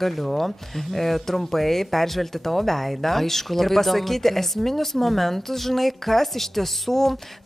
galiu mhm. e, trumpai peržvelgti tavo veidą Aišku, ir pasakyti įdomu, tai- esminius momentus, žinai, kas iš tiesų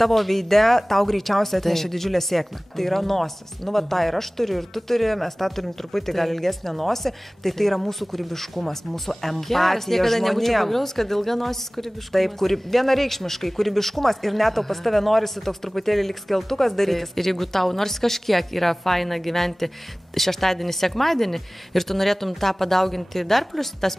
tavo veide tau greičiausiai atnešė Taip. didžiulę sėkmę. Tai yra nosis. Nu, va, tą ir aš turiu, ir tu turi, mes tą turim truputį gal ilgesnę nosį. Tai tai yra mūsų kūrybiškumas, mūsų empatija. niekada nebūčiau žmonėm. pagliaus, kad ilga nosis kūrybiškumas. Taip, kuri, vienareikšmiškai, kūrybiškumas ir net tau pas tave norisi toks truputėlį liks keltukas daryti. Ir jeigu tau nors kažkiek yra faina gyventi šeštadienį, sekmadienį ir tu norėtum tą padauginti dar plus tas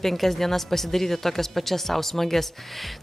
penkias dienas pasidaryti tokias pačias savo smages,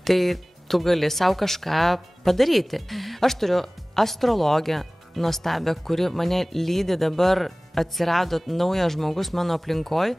tai tu gali savo kažką padaryti. Aš turiu astrologę nuostabę, kuri mane lydi dabar, atsirado naujas žmogus mano aplinkoje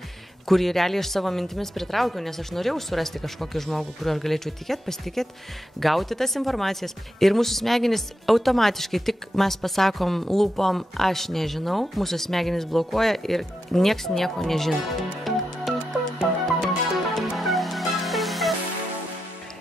kurį realiai aš savo mintimis pritraukiau, nes aš norėjau surasti kažkokį žmogų, kuriuo aš galėčiau tikėti, pasitikėti, gauti tas informacijas. Ir mūsų smegenys automatiškai, tik mes pasakom lūpom, aš nežinau, mūsų smegenys blokuoja ir nieks nieko nežino.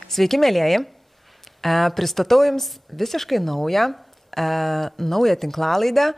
Sveiki, mėlyjeji. E, Pristatau Jums visiškai naują, e, naują tinklalaidę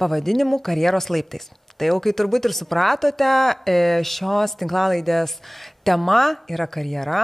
pavadinimu Karjeros laiptais. Tai jau kai turbūt ir supratote, e, šios tinklalaidės tema yra karjera,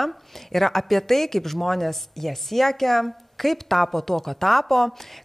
yra apie tai, kaip žmonės ją siekia, kaip tapo tuo, ko tapo,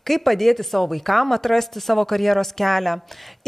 kaip padėti savo vaikam atrasti savo karjeros kelią.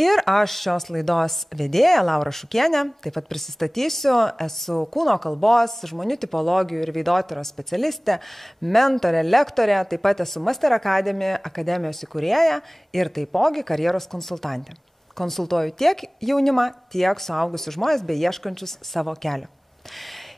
Ir aš šios laidos vedėja Laura Šukienė, taip pat prisistatysiu, esu kūno kalbos, žmonių tipologijų ir veidotyros specialistė, mentorė, lektorė, taip pat esu Master Academy akademijos įkūrėja ir taipogi karjeros konsultantė. Konsultuoju tiek jaunimą, tiek suaugusius žmonės bei ieškančius savo kelio.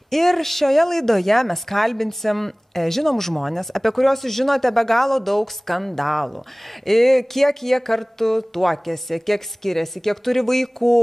Ir šioje laidoje mes kalbinsim e, žinomų žmonės, apie kuriuos jūs žinote be galo daug skandalų. E, kiek jie kartu tuokėsi, kiek skiriasi, kiek turi vaikų,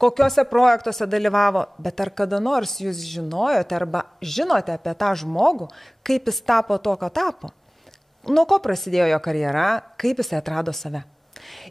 kokiuose projektuose dalyvavo. Bet ar kada nors jūs žinojote arba žinote apie tą žmogų, kaip jis tapo to, ko tapo? Nuo ko prasidėjo jo karjera, kaip jis atrado save?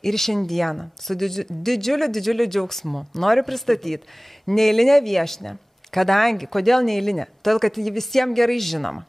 Ir šiandieną su didžiu, didžiuliu, didžiuliu džiaugsmu noriu pristatyti neįlinę viešnę. Kadangi, kodėl neįlinė? Todėl, kad ji visiems gerai žinoma.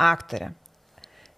Aktorė,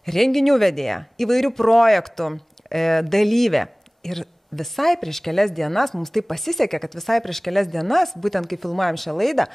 renginių vedėja, įvairių projektų e, dalyvė. Ir visai prieš kelias dienas, mums tai pasisekė, kad visai prieš kelias dienas, būtent kai filmuojam šią laidą,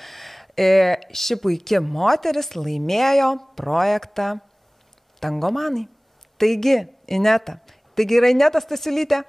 e, ši puikia moteris laimėjo projektą Tangomanai. Taigi, Ineta, Taigi yra Ineta Stasiulytė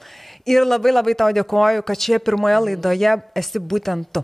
ir labai labai tau dėkoju, kad šioje pirmoje laidoje esi būtent tu.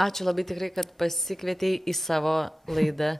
Ačiū labai tikrai, kad pasikvietei į savo laidą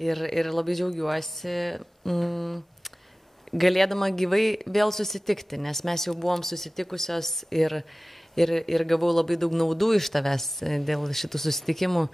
ir, ir labai džiaugiuosi mm, galėdama gyvai vėl susitikti, nes mes jau buvom susitikusios ir, ir, ir gavau labai daug naudų iš tavęs dėl šitų susitikimų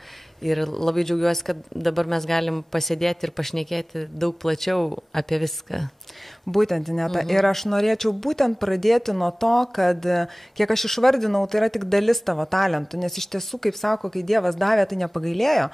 ir labai džiaugiuosi, kad dabar mes galim pasėdėti ir pašnekėti daug plačiau apie viską. Būtent, Neta. Mhm. Ir aš norėčiau būtent pradėti nuo to, kad kiek aš išvardinau, tai yra tik dalis tavo talentų, nes iš tiesų, kaip sako, kai Dievas davė, tai nepagailėjo.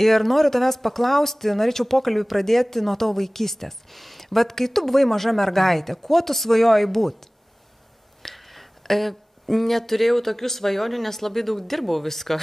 Ir noriu tavęs paklausti, norėčiau pokalbį pradėti nuo tavo vaikystės. Vat kai tu buvai maža mergaitė, kuo tu svajojai būti? E, neturėjau tokių svajonių, nes labai daug dirbau visko.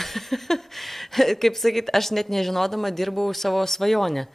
Kaip sakyt, aš net nežinodama dirbau savo svajonę.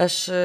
Aš e,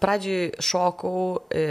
pradžiai šokau e,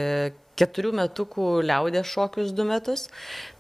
keturių metukų liaudė šokius du metus,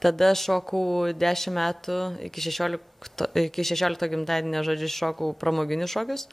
tada šokau dešimt metų iki šešiolikto, iki šešiolikto gimtadienio, žodžiu, šokau pramoginius šokius.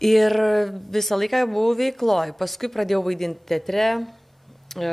Ir visą laiką buvau veikloj. Paskui pradėjau vaidinti teatre. E,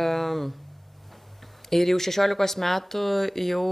ir jau 16 metų jau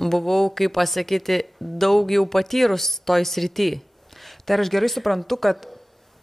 buvau, kaip pasakyti, daug jau patyrus toj srity. Tai aš gerai suprantu, kad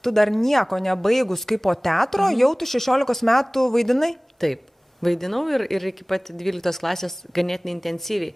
tu dar nieko nebaigus kaip po teatro, mhm. jau tu 16 metų vaidinai? Taip. Vaidinau ir, ir iki pat 12 klasės ganėtinai intensyviai.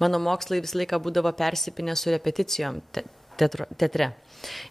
Mano mokslai visą laiką būdavo persipinę su repeticijom te, teatro, teatre.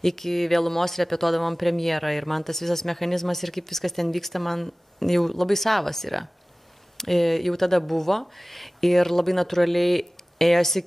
Iki vėlumos repetuodavom premjerą ir man tas visas mechanizmas ir kaip viskas ten vyksta, man jau labai savas yra. E, jau tada buvo. Ir labai natūraliai ėjosi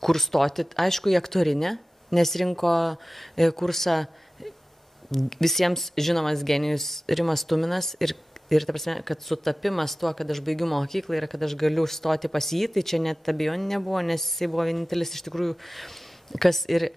kur stoti, aišku, į aktorinę, nes rinko e, kursą visiems žinomas genijus Rimas Tuminas ir, ir ta prasme, kad sutapimas tuo, kad aš baigiu mokyklą ir kad aš galiu stoti pas jį, tai čia net abejonė nebuvo, nes jisai buvo vienintelis iš tikrųjų, kas ir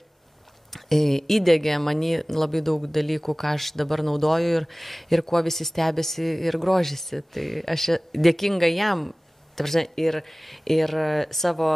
įdėgė manį labai daug dalykų, ką aš dabar naudoju ir, ir kuo visi stebėsi ir grožisi. Tai aš dėkinga jam, prasme, ir, ir savo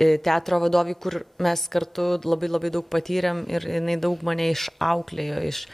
teatro vadovai, kur mes kartu labai labai daug patyrėm ir jinai daug mane išauklėjo, iš,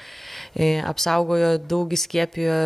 apsaugojo, daug įskiepijo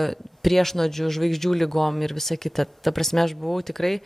priešnodžių, žvaigždžių lygom ir visa kita. Ta prasme, aš buvau tikrai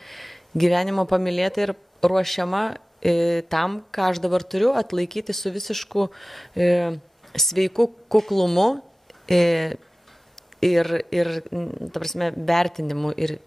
gyvenimo pamilėta ir ruošiama tam, ką aš dabar turiu, atlaikyti su visišku sveiku kuklumu ir, ir ta prasme, vertinimu ir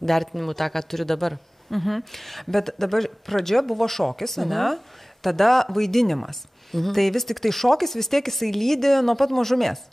vertinimu tą, ką turiu dabar. Mhm. Bet dabar pradžioje buvo šokis, mhm. ne? Tada vaidinimas. Mhm. Tai vis tik tai šokis vis tiek jisai lydi nuo pat mažumės.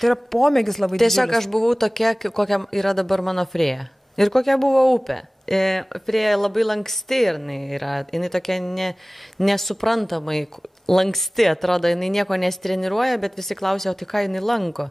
Tai yra pomėgis labai didelis. Tiesiog didžiulis. aš buvau tokia, kokia yra dabar mano frėja. Ir kokia buvo upė. E, Frėja labai lanksti ir jinai yra, jinai tokia ne, nesuprantamai lanksti, atrodo, jinai nieko nestreniruoja, bet visi klausia, o tai ką jinai lanko.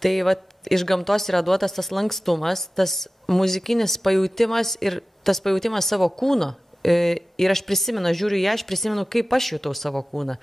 Tai va, iš gamtos yra duotas tas lankstumas, tas muzikinis pajūtimas ir tas pajūtimas savo kūno. E, ir aš prisimenu, žiūriu ją, aš prisimenu, kaip aš jutau savo kūną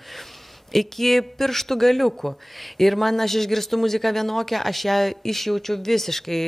iki pirštų galiukų. Ir man aš išgirstu muziką vienokią, aš ją išjaučiu visiškai.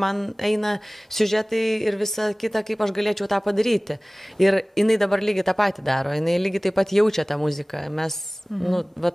Man eina siužetai ir visa kita, kaip aš galėčiau tą padaryti. Ir jinai dabar lygiai tą patį daro, jinai lygiai taip pat jaučia tą muziką. Mes, mhm. nu, va,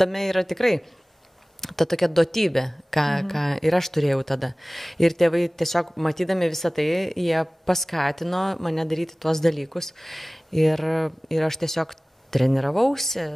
tame yra tikrai ta tokia duotybė, ką, mhm. ką ir aš turėjau tada. Ir tėvai tiesiog matydami visą tai, jie paskatino mane daryti tuos dalykus. Ir, ir aš tiesiog treniravausi,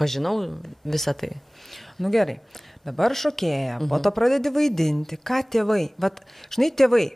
pažinau visą tai. Nu gerai, dabar šokėja, mhm. po to pradedi vaidinti. Ką tėvai? Vat, žinai, tėvai,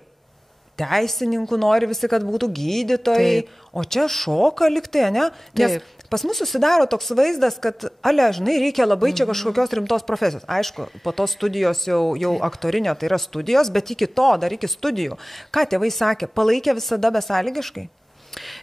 teisininkų nori visi, kad būtų gydytojai, Taip. o čia šoka liktai, ne? Nes Taip. pas mus susidaro toks vaizdas, kad, ale, žinai, reikia labai čia mhm. kažkokios rimtos profesijos. Aišku, po to studijos jau, jau Taip. aktorinio, tai yra studijos, bet iki to, dar iki studijų. Ką tėvai sakė, palaikė visada besąlygiškai?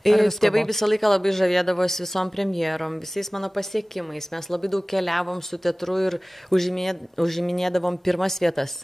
Tėvai visą laiką labai žavėdavosi visom premjerom, visais mano pasiekimais. Mes labai daug keliavom su teatru ir užiminėdavom pirmas vietas.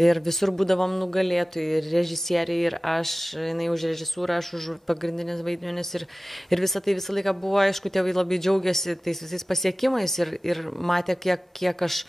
Ir visur būdavom nugalėtojai, ir režisieriai, ir aš, jinai už režisūrą, aš už pagrindinės vaidmenis. Ir, ir visą tai visą laiką buvo, aišku, tėvai labai džiaugiasi tais visais pasiekimais ir, ir matė, kiek, kiek aš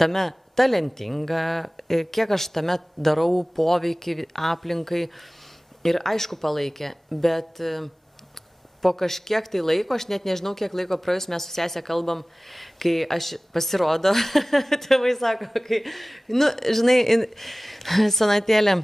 tame talentinga, kiek aš tame darau poveikį aplinkai ir aišku palaikė, bet e, po kažkiek tai laiko, aš net nežinau, kiek laiko praėjus mes su sesė kalbam, kai aš pasirodo, tėvai sako, kai, nu, žinai, sanatėlė,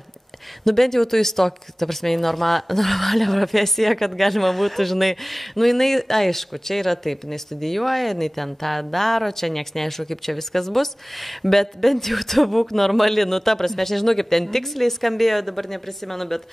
nu bent jau tu įstok, ta prasme, į norma, normalią profesiją, kad galima būtų, žinai, nu jinai, aišku, čia yra taip, jinai studijuoja, jinai ten tą daro, čia nieks neaišku, kaip čia viskas bus, bet bent jau tu būk normali, nu ta prasme, aš nežinau, kaip ten tiksliai skambėjo, dabar neprisimenu, bet,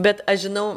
bet aš žinau,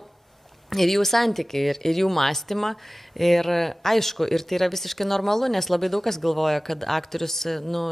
ir jų santykiai, ir, ir jų mąstymą. Ir aišku, ir tai yra visiškai normalu, nes labai daug kas galvoja, kad aktorius, nu,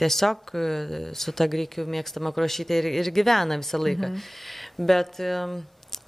tiesiog e, su ta greikiu mėgstama krošytė ir, ir gyvena visą laiką. Mhm. Bet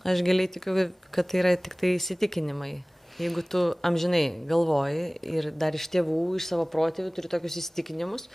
aš giliai tikiu, kad tai yra tik tai įsitikinimai. Jeigu tu amžinai galvoji ir dar iš tėvų, iš savo protėvių turi tokius įsitikinimus,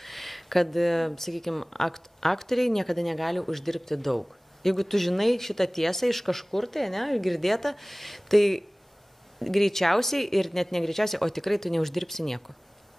kad, e, sakykime, akt, aktoriai niekada negali uždirbti daug. Jeigu tu žinai šitą tiesą iš kažkur tai, ne, girdėta, tai greičiausiai ir net negreičiausiai, o tikrai tu neuždirbsi nieko.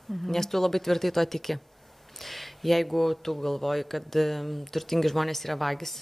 Mhm. Nes tu labai tvirtai to tiki. Jeigu tu galvoji, kad turtingi žmonės yra vagis,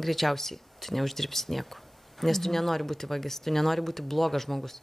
greičiausiai tu neuždirbsi nieko. Nes tu mhm. nenori būti vagis, tu nenori būti blogas žmogus.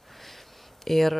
Ir,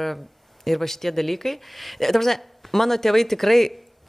ir va šitie dalykai. Prasme, mano tėvai tikrai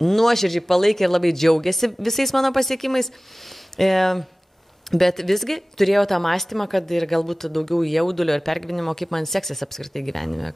nuoširdžiai palaikė ir labai džiaugiasi visais mano pasiekimais. E, Bet visgi turėjau tą mąstymą, kad ir galbūt daugiau jaudulio ir pergyvenimo, kaip man seksis apskritai gyvenime,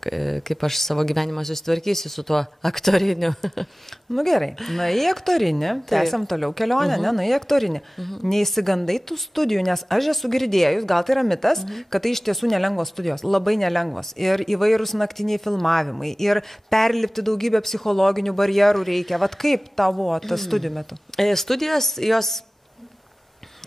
kaip aš savo gyvenimą susitvarkysiu su tuo aktoriniu. nu gerai, na į aktorinį, tęsiam toliau kelionę, uh -huh. ne, na į aktorinį. Uh -huh. Neįsigandai tų studijų, nes aš esu girdėjus, gal tai yra mitas, uh -huh. kad tai iš tiesų nelengvos studijos, labai nelengvos. Ir įvairūs naktiniai filmavimai, ir perlipti daugybę psichologinių barjerų reikia. Vat kaip tau buvo tas studijų metu? E, studijos, jos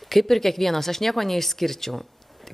Kaip ir kiekvienas, aš nieko neišskirčiau.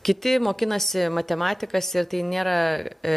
Kiti mokinasi matematikas ir tai nėra, e,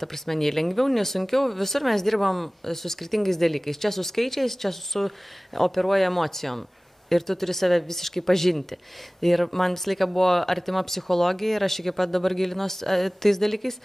ta prasme, nei lengviau, nei sunkiau. Visur mes dirbam su skirtingais dalykais. Čia su skaičiais, čia su operuoja emocijom. Ir tu turi save visiškai pažinti. Ir man visą laiką buvo artima psichologija ir aš iki pat dabar gilinos e, tais dalykais.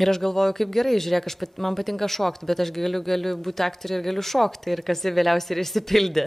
Ir aš galvoju, kaip gerai, žiūrėk, aš pat, man patinka šokti, bet aš galiu, galiu būti aktorė ir galiu šokti, ir kas ir vėliausiai ir išsipildė.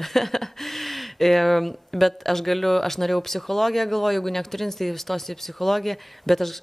bet aš galiu, aš norėjau psichologiją, galvoju, jeigu ne aktorinis, tai stosiu į psichologiją, bet aš,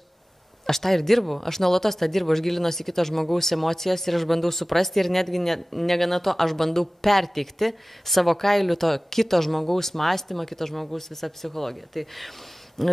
aš tą ir dirbu, aš nuolatos tą dirbu, aš gilinuosi kito žmogaus emocijas ir aš bandau suprasti ir netgi ne, negana to, aš bandau perteikti savo kailių to kito žmogaus mąstymą, kito žmogaus visą psichologiją. Tai,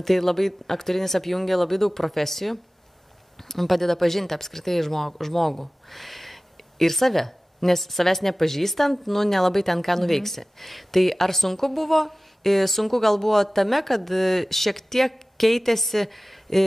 tai labai aktorinis apjungia labai daug profesijų, padeda pažinti apskritai žmogų. Ir save, nes savęs nepažįstant, nu, nelabai ten ką nuveiksi. Mhm. Tai ar sunku buvo? E, sunku gal buvo tame, kad e, šiek tiek keitėsi e,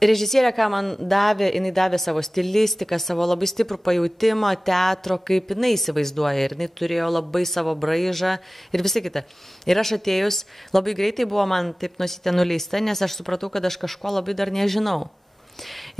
režisierė, ką man davė, jinai davė savo stilistiką, savo labai stiprų pajūtimą teatro, kaip jinai įsivaizduoja. Ir jinai turėjo labai savo braižą ir visa kita. Ir aš atėjus, labai greitai buvo man taip nusitė nuleista, nes aš supratau, kad aš kažko labai dar nežinau.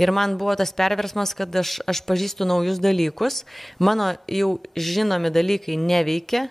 Ir man buvo tas perversmas, kad aš, aš pažįstu naujus dalykus, mano jau žinomi dalykai neveikia.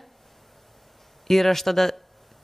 Ir aš tada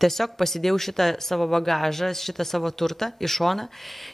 tiesiog pasidėjau šitą savo bagažą, šitą savo turtą į šoną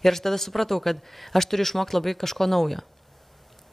ir aš tada supratau, kad aš turiu išmokti labai kažko naujo.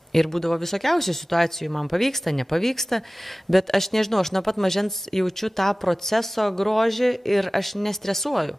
Ir būdavo visokiausių situacijų, man pavyksta, nepavyksta, bet aš nežinau, aš nuo pat mažens jaučiu tą proceso grožį ir aš nestresuoju.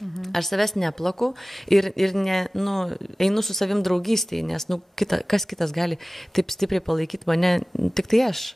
Mhm. Aš savęs neplaku ir, ir ne, nu, einu su savim draugystėje, nes nu, kita, kas kitas gali taip stipriai palaikyti mane, tik tai aš.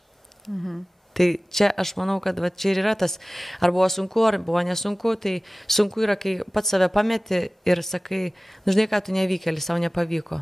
Mhm. Tai čia aš manau, kad va, čia ir yra tas, ar buvo sunku, ar buvo nesunku, tai sunku yra, kai pats save pameti ir sakai, nu žinai, ką tu nevykėlis, tau nepavyko.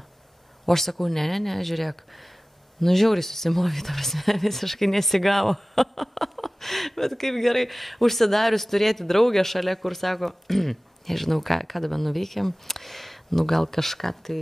O aš sakau, ne, ne, ne, žiūrėk, nu žiauriai susimovė, ta prasme, visiškai nesigavo. Bet kaip gerai užsidarius turėti draugę šalia, kur sako, nežinau, ką, ką dabar nuveikėm, nu gal kažką tai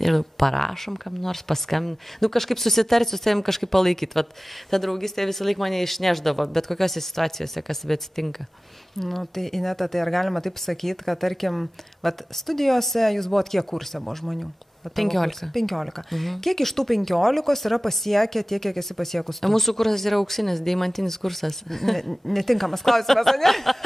nežinau, parašom kam nors, paskam, nu kažkaip susitarti su savim, kažkaip palaikyti. Vat ta draugystė visą laiką mane išneždavo, bet kokiose situacijose, kas bet atsitinka. Nu, tai Ineta, tai ar galima taip sakyti, kad tarkim, vat, studijose jūs buvot kiek kursė buvo žmonių? 15. 15. Mhm. Kiek iš tų 15 yra pasiekę tiek, kiek esi pasiekus? Tu? Mūsų kursas yra auksinis, deimantinis kursas. Ne, netinkamas klausimas, ne?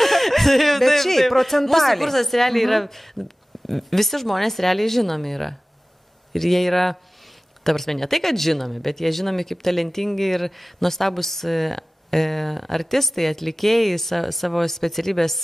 taip, Bet šiaip, procentaliai. Mūsų kursas realiai yra, mhm. visi žmonės realiai žinomi yra. Ir jie yra, ta prasme, ne tai, kad žinomi, bet jie žinomi kaip talentingi ir nuostabus e, e, artistai, atlikėjai, savo specialybės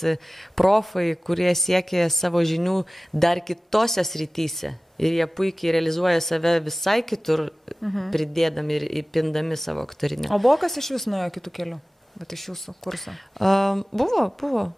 profai, kurie siekia savo žinių dar kitose srityse. Ir jie puikiai realizuoja save visai kitur, mhm. pridėdami ir įpindami savo aktorinę. O buvo kas iš jūsų nuėjo kitų kelių, bet iš jūsų kurso? Um, buvo, buvo.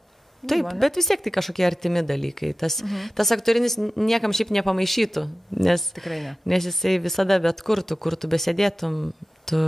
Taip, buvo, bet vis tiek tai kažkokie artimi dalykai. Tas, mhm. tas aktorinis niekam šiaip nepamaišytų, nes, ne. nes jisai visada bet kur tu, kur tu besėdėtum, tu,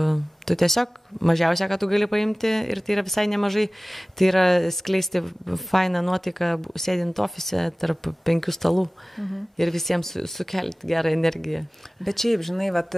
tu tiesiog mažiausia, ką tu gali paimti ir tai yra visai nemažai, tai yra skleisti fainą nuotaiką sėdint ofise tarp penkių stalų mhm. ir visiems su, sukelti gerą energiją. Bet šiaip, žinai, vat,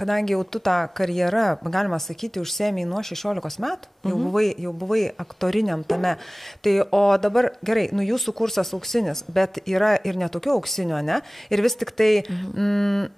kadangi jau tu tą karjerą, galima sakyti, užsėmiai nuo 16 metų, jau, mhm. buvai, jau buvai aktoriniam tame. Tai o dabar, gerai, nu jūsų kursas auksinis, bet yra ir netokių auksinių, ne? Ir vis tik tai... Mhm. Mm,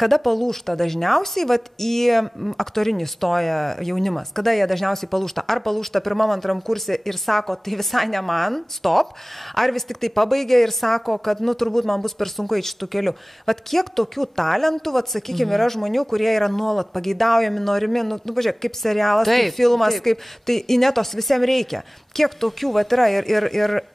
kada palūšta dažniausiai vat, į aktorinį stoja jaunimas? Kada jie dažniausiai palūšta? Ar palūšta pirmam, antram kursė ir sako, tai visai ne man, stop, ar vis tik tai pabaigia ir sako, kad, nu, turbūt man bus per sunku eiti šitų kelių. Vat kiek tokių talentų, vat, sakykime, mhm. yra žmonių, kurie yra nuolat pageidaujami, norimi, nu, nu pažiūrėk, kaip serialas, taip, kaip filmas, taip. kaip, tai inetos visiems reikia. Kiek tokių vat yra ir, ir, ir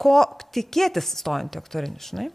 ko tikėtis stojant į aktorinį, žinai?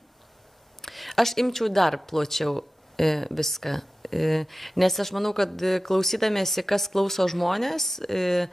Aš imčiau dar plačiau e, viską. E, nes aš manau, kad klausydamėsi, kas klauso žmonės, e,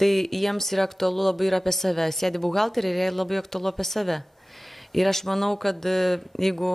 tai jiems yra aktualu labai ir apie save. Sėdi buhalteriai ir jie labai aktualu apie save. Ir aš manau, kad jeigu,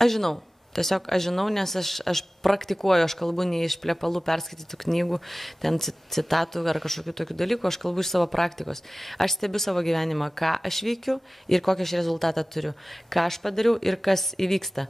aš žinau, Tiesiog aš žinau, nes aš, aš praktikuoju, aš kalbu ne iš plepalų perskaitytų knygų, ten citatų ar kažkokių tokių dalykų, aš kalbu iš savo praktikos. Aš stebiu savo gyvenimą, ką aš veikiu ir kokį aš rezultatą turiu, ką aš padariau ir kas įvyksta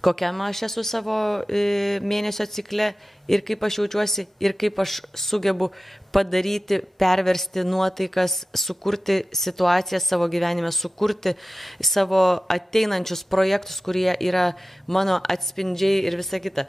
kokiam aš esu savo e, mėnesio cikle ir kaip aš jaučiuosi ir kaip aš sugebu padaryti, perversti nuotaikas, sukurti situaciją savo gyvenime, sukurti savo ateinančius projektus, kurie yra mano atspindžiai ir visa kita.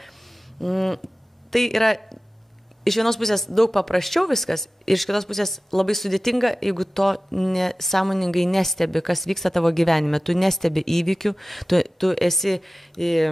Mm, tai yra iš vienos pusės daug paprasčiau viskas, iš kitos pusės labai sudėtinga, jeigu to nesąmoningai nestebi, kas vyksta tavo gyvenime, tu nestebi įvykių, tu, tu esi e,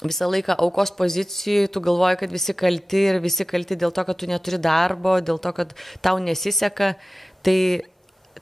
visą laiką aukos pozicijai, tu galvoji, kad visi kalti ir visi kalti dėl to, kad tu neturi darbo, dėl to, kad tau nesiseka. Tai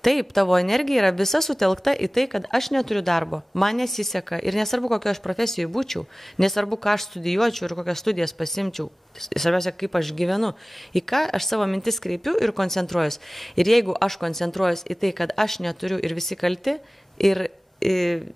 Taip, tavo energija yra visa sutelkta į tai, kad aš neturiu darbo, man nesiseka ir nesvarbu, kokio aš profesijoje būčiau, nesvarbu, ką aš studijuočiau ir kokias studijas pasimčiau, svarbiausia, kaip aš gyvenu, į ką aš savo mintis kreipiu ir koncentruojuosi. Ir jeigu aš koncentruojuosi į tai, kad aš neturiu ir visi kalti, ir, ir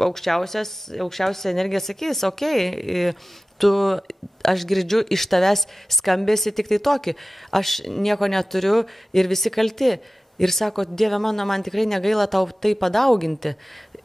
aukščiausia energija sakys, okei, okay, tu, aš girdžiu iš tavęs skambėsi tik tai tokį, aš nieko neturiu ir visi kalti ir sako, Dieve mano, man tikrai negaila tau tai padauginti,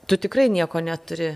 tu tikrai nieko neturi.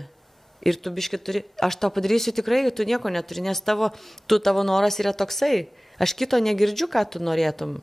Ir tu biški turi, aš tau padarysiu tikrai, tu nieko neturi, nes tavo, tu, tavo noras yra toksai. Aš kito negirdžiu, ką tu norėtum.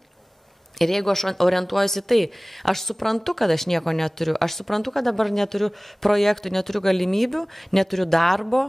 Ir jeigu aš orientuojuosi tai, aš suprantu, kad aš nieko neturiu, aš suprantu, kad dabar neturiu projektų, neturiu galimybių, neturiu darbo,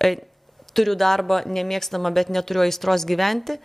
e, turiu darbą nemėgstamą, bet neturiu aistros gyventi,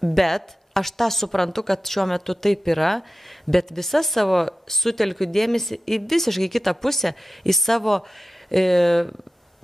bet aš tą suprantu, kad šiuo metu taip yra, bet visą savo sutelkiu dėmesį į visiškai kitą pusę, į savo e,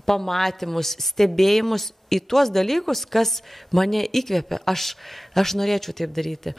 pamatymus, stebėjimus, į tuos dalykus, kas mane įkvėpia. Aš, aš norėčiau taip daryti,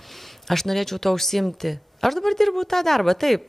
aš norėčiau to užsimti. Aš dabar dirbu tą darbą, taip,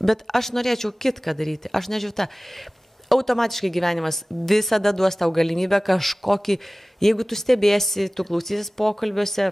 bet aš norėčiau kitką daryti, aš nežinau tą. Automatiškai gyvenimas visada duos tau galimybę kažkokį, jeigu tu stebėsi, tu klausysis pokalbiuose,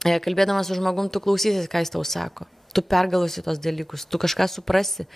E, kalbėdamas su žmogum, tu klausysi, ką jis tau sako. Tu pergalvosi tos dalykus, tu kažką suprasi,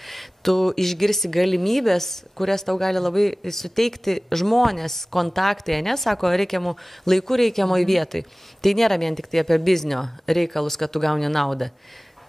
tu išgirsi galimybės, kurias tau gali labai suteikti žmonės, kontaktai, nesako, reikiamų laikų, reikiamoj mhm. vietai. Tai nėra vien tik tai apie biznio reikalus, kad tu gauni naudą.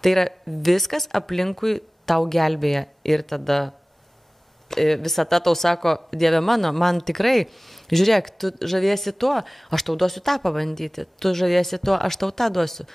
Tai yra viskas aplinkui tau gelbėja ir tada e, visata tau sako, Dieve mano, man tikrai Žiūrėk, tu žaviesi tuo, aš tau duosiu tą pabandyti, tu žaviesi tuo, aš tau tą duosiu.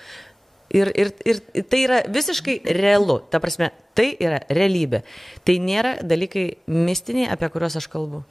Ir, ir, ir tai yra visiškai realu, ta prasme, tai yra realybė. Tai nėra dalykai mistiniai, apie kuriuos aš kalbu.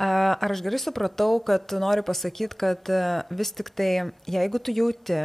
Ar aš gerai supratau, kad noriu pasakyti, kad vis tik tai, jeigu tu jauti,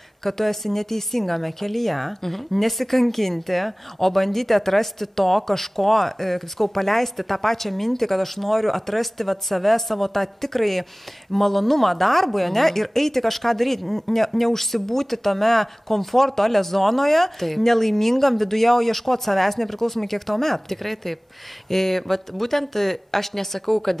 kad tu esi neteisingame kelyje, mhm. nesikankinti, o bandyti atrasti to kažko, e, kaip sakau, paleisti tą pačią mintį, kad aš noriu atrasti vat, save, savo tą tikrai malonumą darbui, ne, mhm. ir eiti kažką daryti, ne, neužsibūti tame komforto ale zonoje, taip. nelaimingam viduje, o ieškoti savęs nepriklausomai kiek tau metų. Tikrai taip. E, vat, būtent e, aš nesakau, kad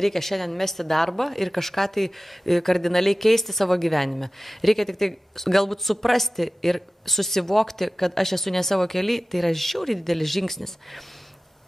reikia šiandien mesti darbą ir kažką tai e, kardinaliai keisti savo gyvenime. Reikia tik tai galbūt suprasti, suprasti ir susivokti, kad aš esu ne savo keli, tai yra žiauriai didelis žingsnis.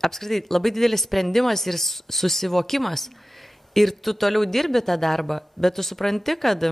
Apskritai, labai didelis sprendimas ir susivokimas. Ir tu toliau dirbi tą darbą, bet tu supranti, kad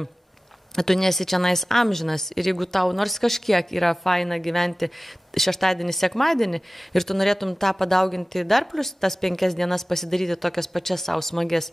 tu nesi čia nais amžinas ir jeigu tau nors kažkiek yra faina gyventi šeštadienį, sekmadienį ir tu norėtum tą padauginti dar plus tas penkias dienas pasidaryti tokias pačias savo smages,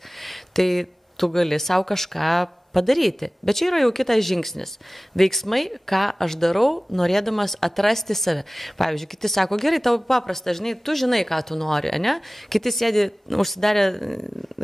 tai tu gali savo kažką padaryti. Bet čia yra jau kitas žingsnis. Veiksmai, ką aš darau, norėdamas atrasti save. Pavyzdžiui, kiti sako, gerai, tau paprasta, žinai, tu žinai, ką tu nori, ne? Kiti sėdi, užsidarė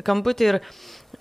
kamputį ir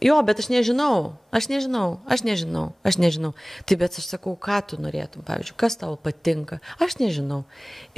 Jo, bet aš nežinau, aš nežinau, aš nežinau, aš nežinau. Tai bet aš sakau, ką tu norėtum, pavyzdžiui, kas tau patinka, aš nežinau.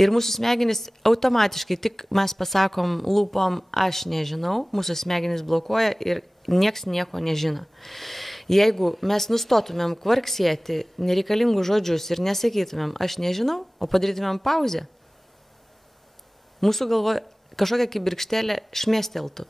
Ir mūsų smegenys automatiškai, tik mes pasakom lūpom, aš nežinau, mūsų smegenys blokuoja ir nieks nieko nežino. Jeigu mes nustotumėm kvarksėti nereikalingus žodžius ir nesakytumėm, aš nežinau, o padarytumėm pauzę, mūsų galvoje kažkokia kibirkštėlė šmėsteltų.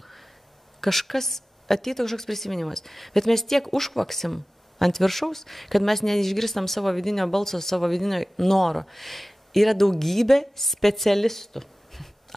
Kažkas ateitų kažkoks prisiminimas. Bet mes tiek užkvaksim ant viršaus, kad mes neišgirstam savo vidinio balso, savo vidinio noro. Yra daugybė specialistų.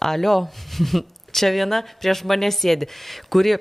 Alio, čia viena prieš mane sėdi, kuri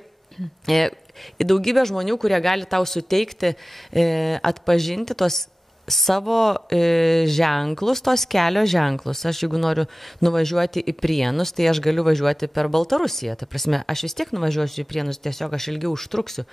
e, daugybė žmonių, kurie gali tau suteikti, e, atpažinti tos savo e, ženklus, tos kelio ženklus. Aš jeigu noriu nuvažiuoti į Prienus, tai aš galiu važiuoti per Baltarusiją. Tai prasme, aš vis tiek nuvažiuosiu į Prienus, tiesiog aš ilgiau užtruksiu.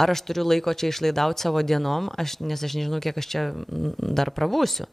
Ar aš turiu laiko čia išlaidauti savo dienom, aš, nes aš nežinau, kiek aš čia dar prabūsiu.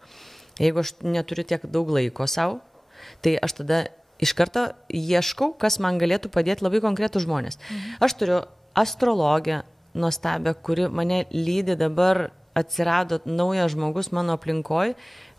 Jeigu aš neturiu tiek daug laiko savo, tai aš tada iš karto ieškau, kas man galėtų padėti labai konkretų žmonės. Mhm. Aš turiu astrologę nuostabią, kuri mane lydi dabar, atsirado naujas žmogus mano aplinkoj,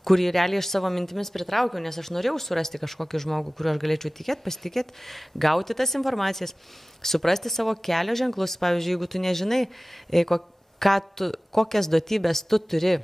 kurį realiai aš savo mintimis pritraukiau, nes aš norėjau surasti kažkokį žmogų, kuriuo aš galėčiau tikėti, pasitikėti, gauti tas informacijas, suprasti savo kelio ženklus. Pavyzdžiui, jeigu tu nežinai, e, tu, kokias duotybės tu turi e,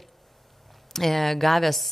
gavęs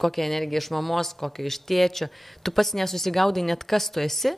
kokią energiją iš mamos, kokią iš tėčio, tu pats nesusigaudai net kas tu esi,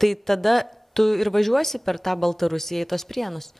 tai tada tu ir važiuosi per tą Baltarusiją į tos prienus.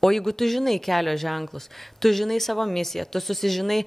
O jeigu tu žinai kelio ženklus, tu žinai savo misiją, tu susižinai,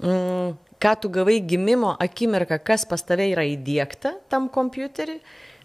mm, ką tu gavai gimimo akimirką, kas pas tave yra įdėkta tam kompiuterį,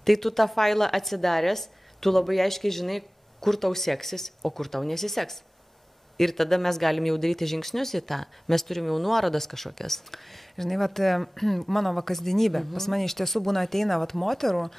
tai tu tą failą atsidaręs, tu labai aiškiai žinai, kur tau seksis, o kur tau nesiseks. Ir tada mes galim jau daryti žingsnius į tą, mes turim jau nuorodas kažkokias. Žinai, vat, mano va kasdienybė, mhm. pas mane iš tiesų būna ateina vat, moterų,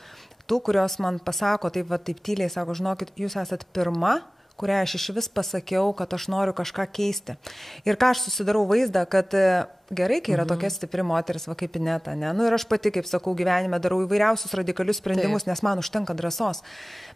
tų, kurios man pasako, taip, va, taip tyliai sako, žinokit, jūs esat pirma, kurią aš iš vis pasakiau, kad aš noriu kažką keisti. Ir ką aš susidarau vaizdą, kad e, gerai, kai yra mhm. tokia stipri moteris, va kaip Ineta, ne? Nu ir aš pati, kaip sakau, gyvenime darau įvairiausius radikalius sprendimus, Taip. nes man užtenka drąsos.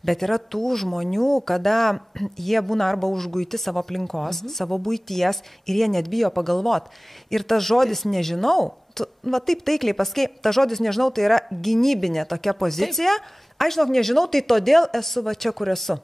Bet yra tų žmonių, kada jie būna arba užguiti savo aplinkos, mhm. savo būties ir jie net bijo pagalvot. Ir tas žodis Taip. nežinau, tu, va taip taikliai pasakai, tas žodis nežinau, tai yra gynybinė tokia pozicija. Taip. Aš žinok, nežinau, tai todėl esu va čia, kur esu.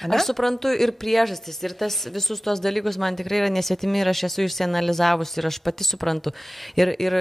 Ane? Aš suprantu ir priežastis, ir tas visus tuos dalykus man tikrai yra nesvetimi ir aš esu išsianalizavus ir aš pati suprantu. Ir, ir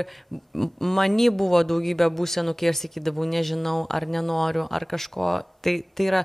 mani buvo daugybė būsenų, kai aš sakydavau, nežinau, ar nenoriu, ar kažko. Tai, tai yra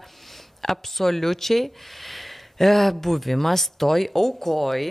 absoliučiai e, buvimas toj aukoj.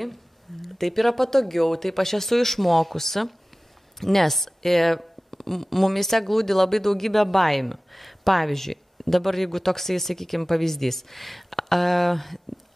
Taip yra patogiau, taip aš esu išmokusi, nes e, mumise glūdi labai daugybė baimių. Pavyzdžiui, dabar jeigu toksai, sakykime, pavyzdys.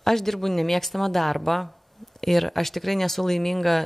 Aš dirbu nemėgstamą darbą ir aš tikrai nesu laiminga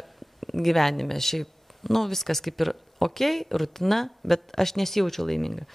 gyvenime. Šiaip, nu, viskas kaip ir ok, rutina, bet aš nesijaučiu laiminga.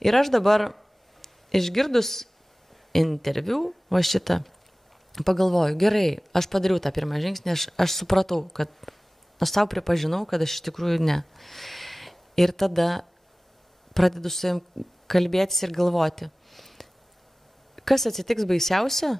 Ir aš dabar išgirdus interviu, va šitą, pagalvoju, gerai, aš padariau tą pirmą žingsnį, aš, aš supratau, kad aš savo pripažinau, kad aš iš tikrųjų ne. Ir tada pradedu su jam kalbėtis ir galvoti, kas atsitiks baisiausia,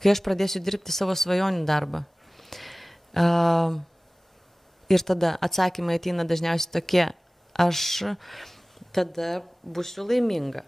kai aš pradėsiu dirbti savo svajonių darbą. Uh, ir tada atsakymai ateina dažniausiai tokie, aš tada būsiu laiminga.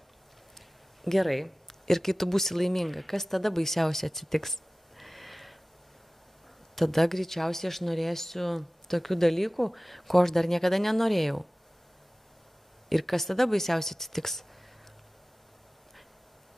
Gerai. Ir kai tu būsi laiminga, kas tada baisiausia atsitiks? Tada greičiausiai aš norėsiu tokių dalykų, ko aš dar niekada nenorėjau. Ir kas tada baisiausiai atsitiks?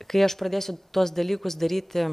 Kai aš pradėsiu tuos dalykus daryti,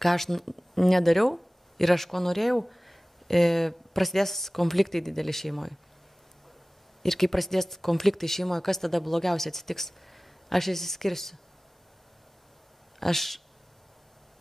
ką aš nedariau ir aš ko norėjau, e, prasidės konfliktai dideli šeimoje. Ir kai prasidės konfliktai šeimoje, kas tada blogiausiai atsitiks? Aš įsiskirsiu. Aš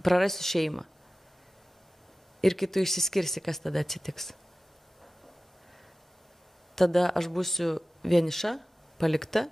prarasiu šeimą. Ir kai tu išsiskirsi, kas tada atsitiks? Tada aš būsiu vieniša, palikta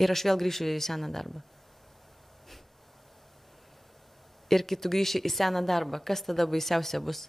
ir aš vėl grįšiu į seną darbą. Ir kai tu grįši į seną darbą, kas tada baisiausia bus?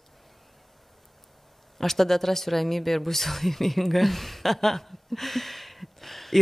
Aš tada atrasiu ramybę ir būsiu laiminga.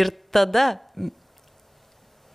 ir tada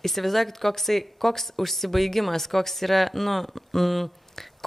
įsivaizduokit, koksai, koks užsibaigimas, koks yra, nu, mm,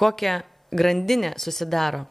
kokia grandinė susidaro.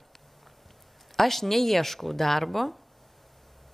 Aš neieškau darbo,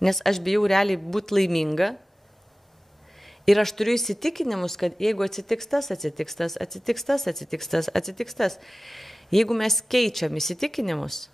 nes aš bijau realiai būti laiminga. Ir aš turiu įsitikinimus, kad jeigu atsitiks tas, atsitiks tas, atsitiks tas, atsitiks tas, atsitiks tas. Jeigu mes keičiam įsitikinimus,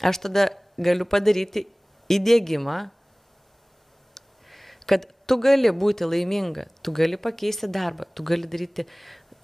aš tada galiu padaryti įdėgymą, kad tu gali būti laiminga, tu gali pakeisti darbą, tu gali daryti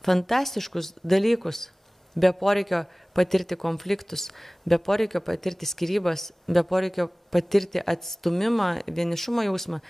fantastiškus dalykus be poreikio patirti konfliktus, be poreikio patirti skirybas, be poreikio patirti atstumimą, vienišumo jausmą.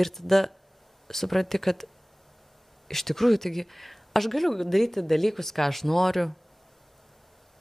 Ir tada supranti, kad iš tikrųjų, taigi aš galiu daryti dalykus, ką aš noriu.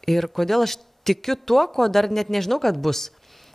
Ir kodėl aš tikiu tuo, ko dar net nežinau, kad bus.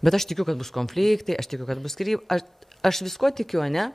Bet aš tikiu, kad bus konfliktai, aš tikiu, kad bus skryb. Aš, aš visko tikiu, ne?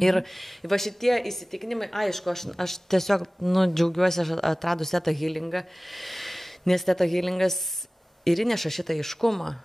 Ir va šitie įsitikinimai, aišku, aš, aš tiesiog, nu, džiaugiuosi, aš atradus Teta Healingą, nes Teta Healingas ir įneša šitą iškumą.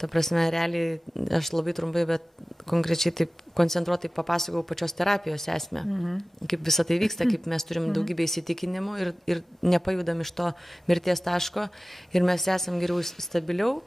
Ta prasme, realiai, aš labai trumpai, bet konkrečiai taip koncentruotai papasakau pačios terapijos esmę, mhm. kaip visą tai vyksta, kaip mes turim mhm. daugybę įsitikinimų ir, ir nepajudam iš to mirties taško ir mes esam geriau stabiliau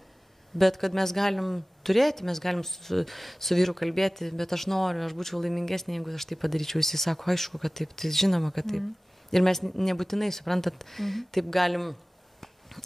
bet kad mes galim turėti, mes galim su, su vyru kalbėti, bet aš noriu, aš būčiau laimingesnė, jeigu aš tai padaryčiau. Jis sako, aišku, kad taip, tai žinoma, kad taip. Mm. Ir mes nebūtinai, suprantat, mhm. taip galim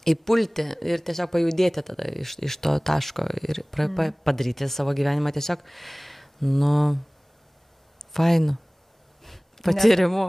įpulti ir tiesiog pajudėti tada iš, iš to taško ir pra, mm. padaryti savo gyvenimą tiesiog, nu, fainu patyrimu.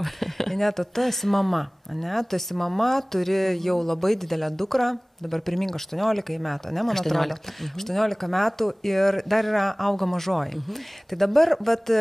Ne, tu, tu esi mama, ne, tu esi mama, turi jau labai didelę dukrą, dabar primink 18 metų, ne, man 18. atrodo. Mhm. 18 metų ir dar yra auga mažoji. Mhm. Tai dabar, vat,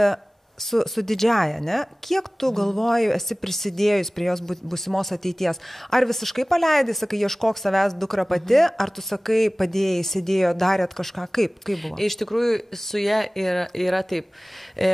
su, su didžiaja, ne, kiek tu galvoji, esi prisidėjus prie jos būsimos ateities? Ar visiškai paleidai, sakai, ieškok savęs dukra pati, ar tu sakai, padėjai, sėdėjo, darėt kažką, kaip, kaip buvo? Iš tikrųjų, su ją yra, yra taip. E,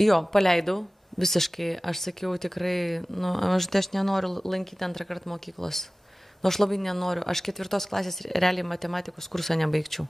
jo, paleidau, Visiškai, aš sakiau tikrai, nu, aš, tai aš nenoriu lankyti antrą kartą mokyklos. Nu, aš labai nenoriu, aš ketvirtos klasės realiai matematikos kursą nebaigčiau.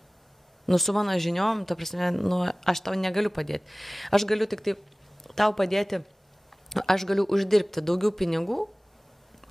Nu, su mano žiniom, ta prasme, nu, aš tau negaliu padėti. Aš galiu tik tai tau padėti, aš galiu uždirbti daugiau pinigų,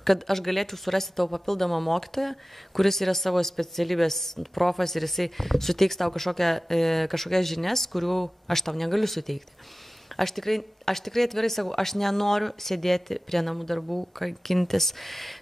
kad aš galėčiau surasti tau papildomą mokytoją, kuris yra savo specialybės profas ir jisai suteiks tau kažkokią, e, kažkokias žinias, kurių aš tau negaliu suteikti. Aš tikrai, aš tikrai atvirai sakau, aš nenoriu sėdėti prie namų darbų, kankintis,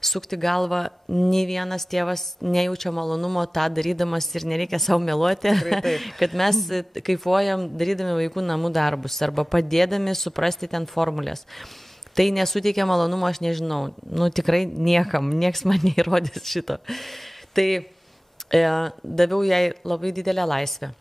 sukti galvą, nei vienas tėvas nejaučia malonumo tą darydamas ir nereikia savo meluoti, kad mes kaifuojam darydami vaikų namų darbus arba padėdami suprasti ten formulės. Tai nesuteikia malonumo, aš nežinau, nu tikrai niekam, nieks man neįrodys šito. Tai e, daviau jai labai didelę laisvę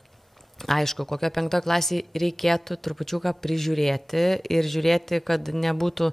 aišku kokioj penktoj klasėj reikėtų trupučiuką prižiūrėti ir žiūrėti kad nebūtų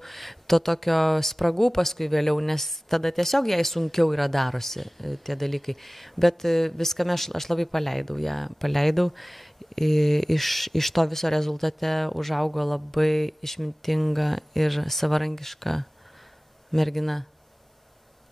to tokio spragų paskui vėliau nes tada tiesiog jai sunkiau yra darosi e, tie dalykai. Bet e, viskame aš, aš labai paleidau ją paleidau. Iš, iš to viso rezultate užaugo labai išmintinga ir savarankiška mergina.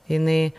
Jinai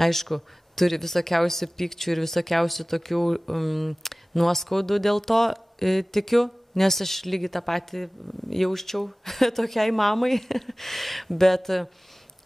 aišku turi visokiausių pykčių ir visokiausių tokių um, nuoskaudų dėl to e, tikiu, nes aš lygiai tą patį jausčiau tokiai mamai, bet,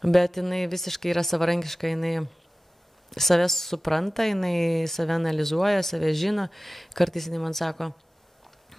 bet jinai visiškai yra savarankiška, jinai save supranta, jinai save analizuoja, save žino, kartais jinai man sako,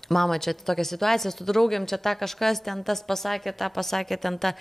Mama, čia tokia situacija, su draugiam, čia ta kažkas, ten tas pasakė, tą pasakė, ten tą.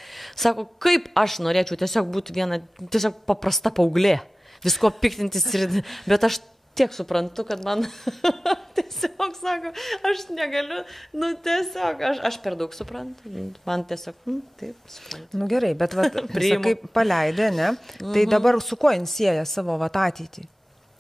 Sako, kaip aš norėčiau tiesiog būti viena, tiesiog paprasta paauglė, visko piktintis, ir, bet aš tiek suprantu, kad man tiesiog sako, aš negaliu, nu tiesiog, aš, aš per daug suprantu, man tiesiog, nu, taip, suprantu. Nu gerai, bet va, kaip paleidė, ne? Tai mhm. dabar su kuo jin sieja savo va ateitį?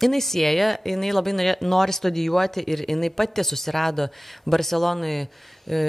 Jinai sieja, jinai labai nori, studijuoti ir jinai pati susirado Barcelonai e,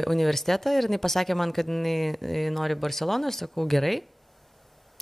universitetą ir jinai pasakė man, kad jinai nori Barceloną, aš sakau gerai.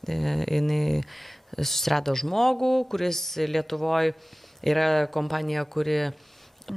E, jinai susirado žmogų, kuris Lietuvoje yra kompanija, kuri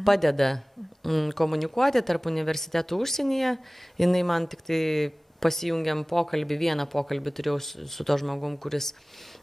padeda mm, komunikuoti tarp universitetų užsienyje. Jinai man tik tai pasijungiam pokalbį, vieną pokalbį turėjau su, su to žmogum, kuris mm,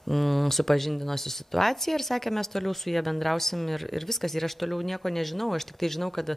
supažindino su situacija ir sakė, mes toliau su jie bendrausim ir, ir viskas. Ir aš toliau nieko nežinau, aš tik tai žinau, kad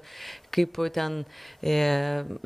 kaip ten e,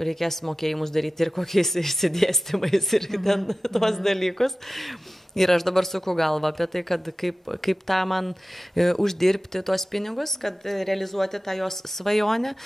reikės mokėjimus daryti ir kokiais išsidėstymais ir ten mhm. tuos dalykus. Ir aš dabar suku galvą apie tai, kad kaip, kaip tą man e, uždirbti tuos pinigus, kad realizuoti tą jos svajonę.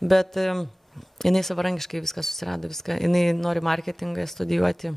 Bet e, jinai savarankiškai viską susirado, viską. Jinai nori marketingą studijuoti.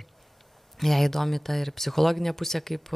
Jai įdomi ta ir psichologinė pusė, kaip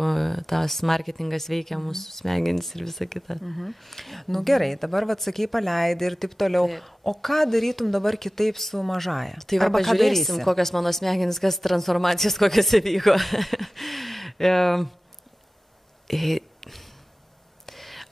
tas marketingas veikia mhm. mūsų smegenys ir visa kita. Mhm. Nu gerai, dabar atsakai paleidai ir taip toliau. Taip. O ką darytum dabar kitaip su mažaja? Tai va, pažiūrėsim, kokios mano smegenys, kas transformacijos, kokios įvyko.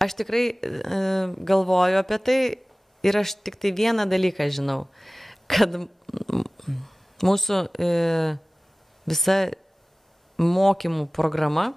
Aš tikrai e, galvoju apie tai ir aš tik tai vieną dalyką žinau, kad mūsų e, visa mokymų programa,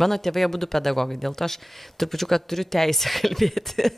mano tėvai abu pedagogai, dėl to aš trupučiu, kad turiu teisę kalbėti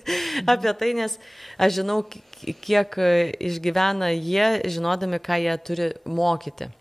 apie tai, nes aš žinau, kiek išgyvena jie, žinodami, ką jie turi mokyti.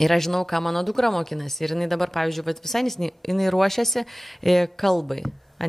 Ir aš žinau, ką mano dukra mokinasi. Ir jinai dabar, pavyzdžiui, visai nesiniai, jinai ruošiasi e, kalbai,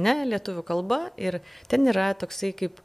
ne, lietuvių kalba. Ir ten yra toksai kaip...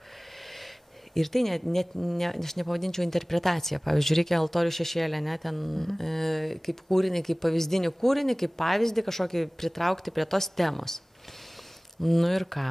Ir tai net, net ne, aš nepavadinčiau interpretacija. Pavyzdžiui, reikia altorių šešėlę, ne, ten mhm. e, kaip kūrinį, kaip pavyzdinį kūrinį, kaip pavyzdį kažkokį pritraukti prie tos temos. Nu ir ką.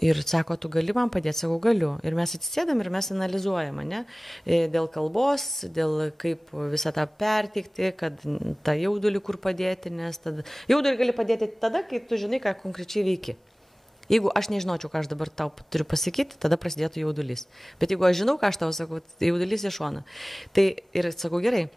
Ir sako, tu gali man padėti, sakau, galiu. Ir mes atsisėdam ir mes analizuojam, ne, e, dėl kalbos, dėl kaip visą tą pertikti, kad tą jaudulį kur padėti, nes tada jaudulį gali padėti tada, kai tu žinai, ką konkrečiai veiki. Jeigu aš nežinočiau, ką aš dabar tau turiu pasakyti, tada prasidėtų jaudulys. Bet jeigu aš žinau, ką aš tau sakau, tai jaudulys iš šono. Tai ir sakau, gerai.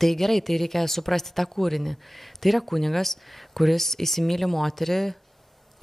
Tai gerai, tai reikia suprasti tą kūrinį. Tai yra kunigas, kuris įsimylė moterį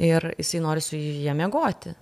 ir jisai nori su ją mėgoti.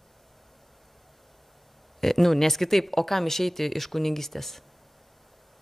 E, nu, nes kitaip, o kam išeiti iš kunigystės?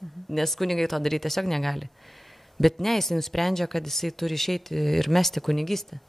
Mhm. Nes kunigai to daryti tiesiog negali. Bet ne, jisai nusprendžia, kad jisai turi išeiti ir mesti kunigystę.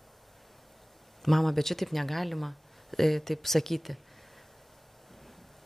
Mama, bet čia taip negalima, e, taip sakyti.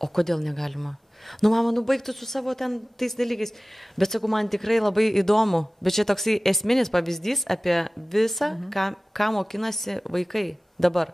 O kodėl negalima? Nu, mama, nu baigtų su savo ten tais dalykais. Bet sakau, man tikrai labai įdomu. Bet čia toksai esminis pavyzdys apie visą, mhm. ką, ką mokinasi vaikai dabar.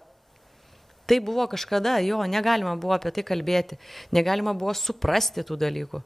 Tai buvo kažkada, jo, negalima buvo apie tai kalbėti, negalima buvo suprasti tų dalykų.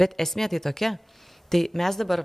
Bet esmė tai tokia. Tai mes dabar,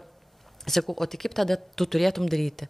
sakau, o tai kaip tada tu turėtum daryti?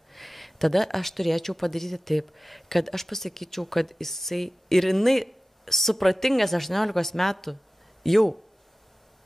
Tada aš turėčiau padaryti taip, kad aš pasakyčiau, kad jisai ir jinai supratingas 18 metų jau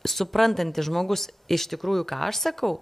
suprantantis žmogus iš tikrųjų, ką aš sakau,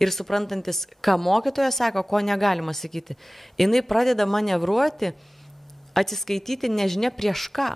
ir suprantantis, ką mokytojas sako, ko negalima sakyti, jinai pradeda manevruoti, atsiskaityti nežinia prieš ką.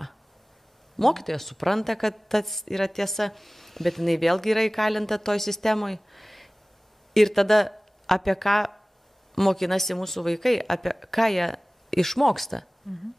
Mokytojas supranta, kad tas yra tiesa, bet jinai vėlgi yra įkalinta toj sistemoje. Ir tada apie ką mokinasi mūsų vaikai, apie ką jie išmoksta. Mhm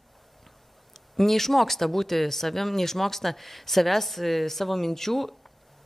neišmoksta būti savim, neišmoksta savęs, e, savo minčių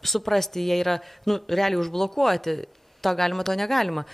suprasti, jie yra, nu, realiai užblokuoti, to galima, to negalima.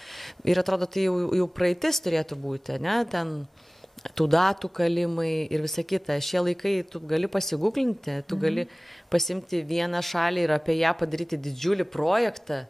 Ir atrodo, tai jau, jau praeitis turėtų būti, ne, ten tų datų kalimai ir visa kita. Šie laikai tu gali pasigūklinti, tu mhm. gali pasimti vieną šalį ir apie ją padaryti didžiulį projektą,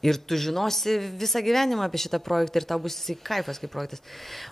Ir tu žinosi visą gyvenimą apie šitą projektą ir tau bus jisai kaifas kaip projektas.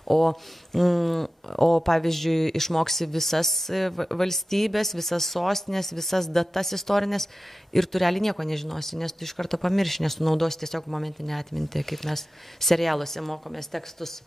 O, mm, o pavyzdžiui, išmoksi visas e, valstybės, visas sostinės, visas datas istorinės ir tu realiai nieko nežinosi, nes tu iš karto pamirši, nes tu naudosi tiesiog momentinę atmintį, kaip mes serialuose mokomės tekstus.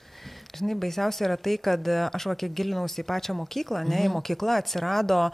Žinai, baisiausia yra tai, kad aš va kiek gilinausi į pačią mokyklą, ne, mhm. į mokyklą atsirado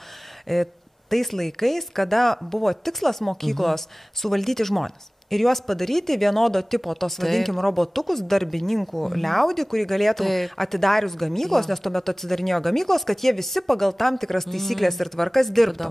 e, tais laikais, kada buvo tikslas mokyklos mhm. suvaldyti žmonės ir juos padaryti vienodo tipo, tos vadinkim, robotukus, darbininkų mhm. liaudį, kurį galėtų Taip. atidarius gamyklos, ja. nes tuo metu atsidarinėjo gamyklos, kad jie visi pagal tam tikras mhm. taisyklės mhm. ir tvarkas dirbtų.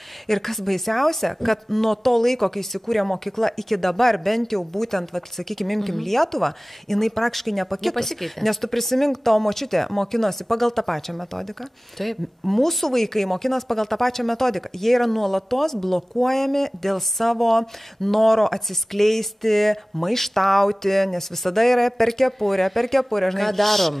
Ir kas baisiausia, kad nuo to laiko, kai įsikūrė mokykla iki dabar, bent jau būtent, vat, sakykime, imkim mhm. Lietuvą, jinai praktiškai nepakito. Nes tu prisimink, to močiutė mokinosi pagal tą pačią metodiką. Taip. Mūsų vaikai mokinos pagal tą pačią metodiką. Jie yra nuolatos blokuojami dėl savo noro atsiskleisti skleisti, maištauti, nes visada yra per kepurę, per kepurę. Žinai, ką darom?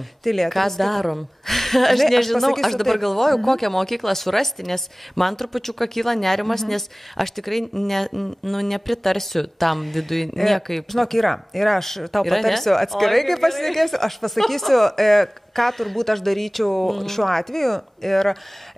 Tylėti. Ką darom? aš žinai, nežinau, aš, aš dabar taip. galvoju, mhm. kokią mokyklą surasti, nes man trupučiu kyla nerimas, mhm. nes aš tikrai ne, nu, nepritarsiu tam vidui e, niekaip. E, žinok, yra. Ir aš tau yra, patarsiu ne? atskirai, kaip pasitikėsiu. Aš pasakysiu, e, ką turbūt aš daryčiau mhm. šiuo atveju. Ir,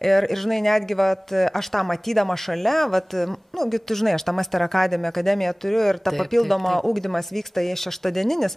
ir, ir žinai, netgi vat, aš tą matydama šalia, vat, nu, tu žinai, aš tą Master Academy akademiją turiu ir ta taip, papildoma taip, taip. ūkdymas vyksta jie šeštadieninis.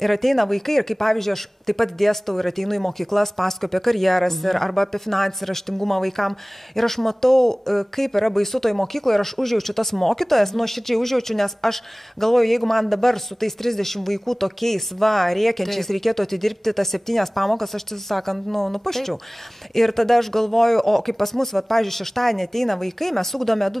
Ir ateina vaikai ir kaip pavyzdžiui, aš taip pat dėstau ir ateinu į mokyklas, pasakoju apie karjeras mhm. ir, arba apie finansinį raštingumą vaikam. Ir aš matau, e, kaip yra baisu toj mokykloje ir aš užjaučiu tas mokytojas, mhm. nuoširdžiai užjaučiu, nes aš galvoju, jeigu man dabar su tais 30 vaikų tokiais, va, rėkiančiais taip. reikėtų atidirbti tas septynias pamokas, pamokas aš tiesą sakant, nu, nupaščiau. Taip. Ir tada aš galvoju, o kaip pas mus, va, pavyzdžiui, šeštadienį ateina vaikai, mes ugdome du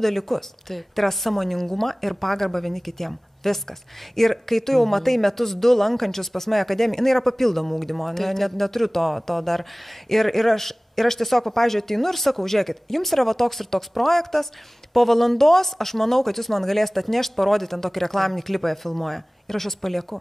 dalykus. Taip. Tai yra samoningumą ir pagarbą vieni kitiem. Viskas. Ir kai tu jau mhm. matai metus du lankančius pas mane akademiją, jinai yra papildomų ūkdymo, ne, net, neturiu to, to dar. Ir, ir, aš, ir aš tiesiog, pavyzdžiui, ateinu ir sakau, žiūrėkit, jums yra va toks ir toks projektas, po valandos aš manau, kad jūs man galėsite atnešti, parodyti ant tokį reklaminį klipą, jie filmuoja. Ir aš jūs palieku.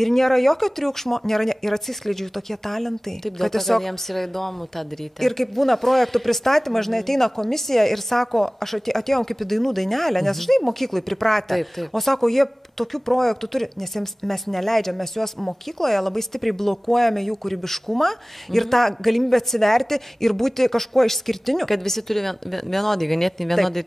Ir nėra jokio triukšmo, nėra, ir atsiskleidžia tokie talentai. Taip, kad tiesiog kad jiems yra įdomu tą daryti. Ir kaip būna projektų pristatymas, žinai, ateina komisija ir sako, aš atėjom kaip į dainų dainelę, nes, mhm. žinai, mokyklai pripratę. Taip, taip. O sako, jie tokių projektų turi, nes jiems mes neleidžiame, mes juos mokykloje labai stipriai blokuojame jų kūrybiškumą mhm. ir tą galimybę atsiverti ir būti kažkuo išskirtiniu. Kad visi turi vienodai, ganėtinai vienodai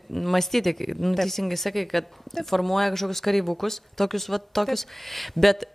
Taip. mąstyti, nu, teisingai sakai, kad Taip. formuoja kažkokius karybukus, tokius, va, tokius. Taip. Bet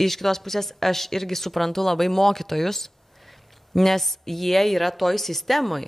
iš kitos pusės aš irgi suprantu labai mokytojus, Nes jie yra toj sistemoj.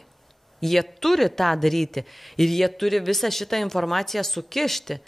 Jie turi tą daryti ir jie turi visą šitą informaciją sukišti,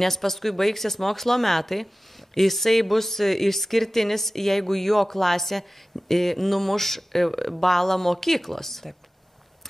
nes paskui baigsis mokslo metai, jisai bus išskirtinis, jeigu jo klasė e, numuš e, balą mokyklos. Taip.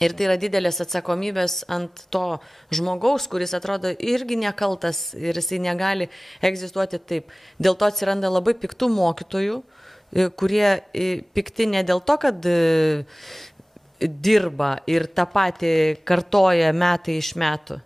Ir tai yra didelės atsakomybės ant to žmogaus, kuris atrodo irgi nekaltas ir jisai negali egzistuoti taip. Dėl to atsiranda labai piktų mokytojų, e, kurie pikti ne dėl to, kad dirba ir tą patį kartoja metai iš metų.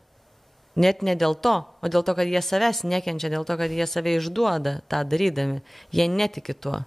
Net ne dėl to, o dėl to, kad jie savęs nekenčia, dėl to, kad jie save išduoda tą darydami. Jie netiki tuo.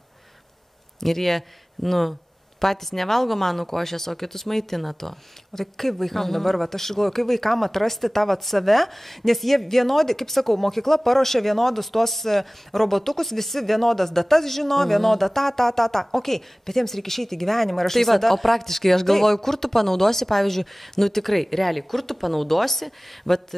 Ir jie, nu, patys nevalgo manų košės, o kitus maitina tuo. O tai kaip vaikam mhm. dabar, va, aš galvoju, kaip vaikam atrasti tą vat save, nes jie vienodi, kaip sakau, mokykla paruošia vienodus tuos e, robotukus, visi vienodas datas žino, mhm. vienodą tą, tą, tą, tą. Ok, bet jiems reikia išeiti į gyvenimą. Tai visada... va, o praktiškai aš galvoju, kur tu panaudosi, pavyzdžiui, nu tikrai, realiai, kur tu panaudosi, bet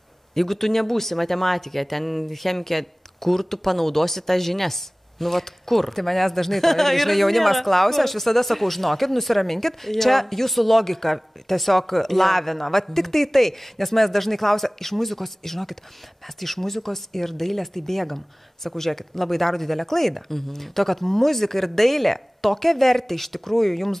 jeigu tu nebūsi matematikė, ten chemikė, kur tu panaudosi tas žinias? Nu, vat kur? Tai manęs dažnai, to, žinai, jaunimas klausia, aš visada sakau, žinokit, nusiraminkit, jo. čia jūsų logika tiesiog jo. lavina. Vat tik tai tai, nes manęs dažnai klausia, iš muzikos, žinokit, mes tai iš muzikos ir dailės tai bėgam. Sakau, žiūrėkit, labai daro didelę klaidą. Mhm. To, kad muzika ir dailė tokią vertę iš tikrųjų jums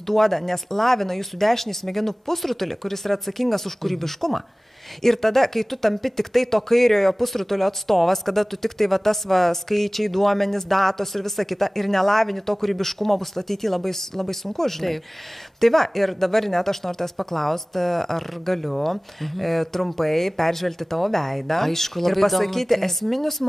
duoda, nes lavina jūsų dešinį smegenų pusrutulį, kuris yra atsakingas už kūrybiškumą. Mhm. Ir tada, kai tu tampi tik tai to kairiojo pusrutulio atstovas, kada tu tik tai va tas va skaičiai, duomenys, datos ir visa kita, ir nelavini to kūrybiškumo bus ateityje labai, labai sunku, žinai. Taip. Tai va, ir dabar net aš noriu tas paklausti, ar galiu mhm. e, trumpai peržvelgti tavo veidą Aišku, ir pasakyti įdomu, esminius mhm.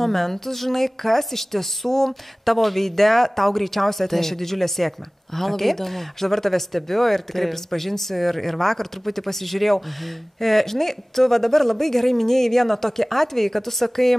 momentus, žinai, kas iš tiesų tavo veide tau greičiausiai atnešė didžiulę sėkmę. Aha, okay? įdomu. Aš dabar tave stebiu ir tikrai Taip. prisipažinsiu ir, ir vakar truputį pasižiūrėjau. Mhm. E, žinai, tu va dabar labai gerai minėjai vieną tokį atvejį, kad tu sakai,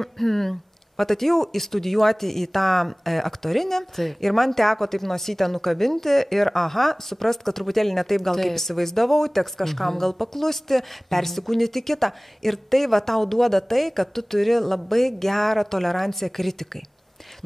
pat atėjau įstudijuoti į tą e, aktorinę taip. ir man teko taip nusytę nukabinti ir, aha, suprast, kad truputėlį ne taip gal taip. kaip įsivaizdavau, teks kažkam mhm. gal paklusti, persikūnyti mhm. kitą. Ir tai va tau duoda tai, kad tu turi labai gerą toleranciją kritikai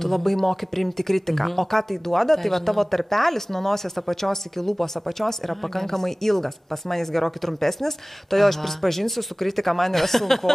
tu labai moki priimti kritiką. Mhm. O ką tai duoda, tai va tavo tarpelis nuo nosies apačios iki lūpos apačios yra pakankamai ilgas. Pas manis gerokai trumpesnis, todėl aš prisipažinsiu, su kritika man yra sunku.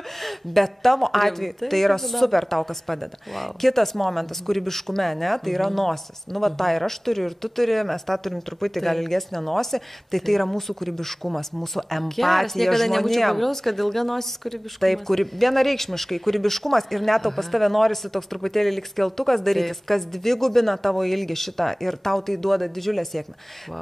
Bet tavo atveju tai yra super tau, kas padeda. Kitas momentas, kūrybiškume, ne, tai yra mhm. nosis. Nu, va, tą ir aš turiu, ir tu turi, mes tą turim truputį gal ilgesnę nosį, tai tai yra mūsų kūrybiškumas, mūsų empatija. Niekada nebūčiau pagalvojus, kad ilga nosis kūrybiškumas. Taip, kuri, vienareikšmiškai kūrybiškumas ir net tau pas tave norisi toks truputėlį liks keltukas darytis, Taip. kas dvigubina tavo ilgį šitą ir tau tai duoda didžiulę sėkmę. Wow.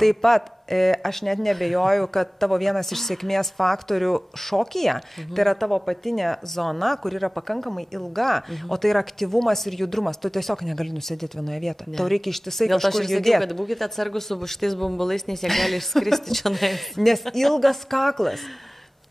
Taip pat e, aš net nebejoju, kad tavo vienas iš sėkmės faktorių šokyje, mhm. tai yra tavo patinė zona, kur yra pakankamai ilga, mhm. o tai yra aktyvumas ir judrumas. Tu tiesiog negali nusėdėti vienoje vietoje. Ne. Tau reikia ištisai kažkur judėti. Sakiau, kad būkite atsargus su buštais bumbulais, nes jie gali išskristi čia. nes ilgas kaklas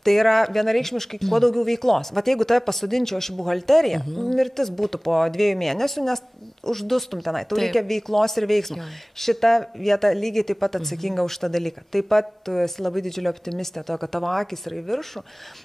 tai yra vienareikšmiškai kuo daugiau veiklos. Vat jeigu tave pasodinčiau aš į buhalteriją, mhm. mirtis būtų po dviejų mėnesių, nes uždustum tenai, tau reikia veiklos ir veiksmo. Jo. Šita vieta lygiai taip pat atsakinga mhm. už tą dalyką. Taip pat tu esi labai didžiulio optimistė, to, kad tavo akis yra į viršų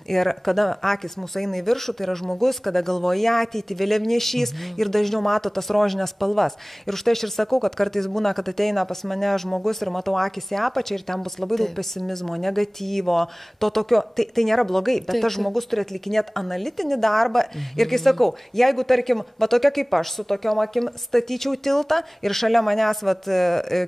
ir kada akis mūsų eina į viršų, tai yra žmogus, kada galvoja ateitį, vėliavnešys mhm. ir dažniau mato tas rožinės spalvas. Ir už tai aš ir sakau, kad kartais būna, kad ateina pas mane žmogus ir matau akis į apačią ir ten bus labai daug taip. pesimizmo, negatyvo, to tokio. Tai tai nėra blogai, bet taip, tas žmogus turi atlikinėti analitinį darbą. Mhm. Ir kai sakau, jeigu, tarkim, va tokia kaip aš, su tokiom akim statyčiau tiltą ir šalia manęs va e, e,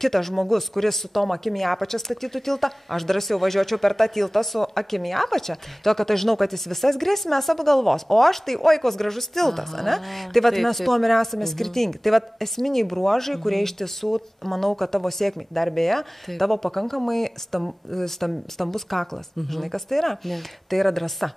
kitas žmogus, kuris su tom akim į apačią statytų tiltą, aš drąsiau važiuočiau per tą tiltą su akim į apačią. To, kad aš žinau, kad jis visas grėsmės apgalvos, o aš tai, oi, koks gražus tiltas, Aha, ne? Tai va mes tuom ir esame mhm. skirtingi. Tai va esminiai bruožai, kurie mhm. iš tiesų, manau, kad tavo sėkmė, darbėje, tavo pakankamai stam, stam, stambus kaklas. Mhm. Žinai, kas tai yra? Ne. Tai yra drąsa.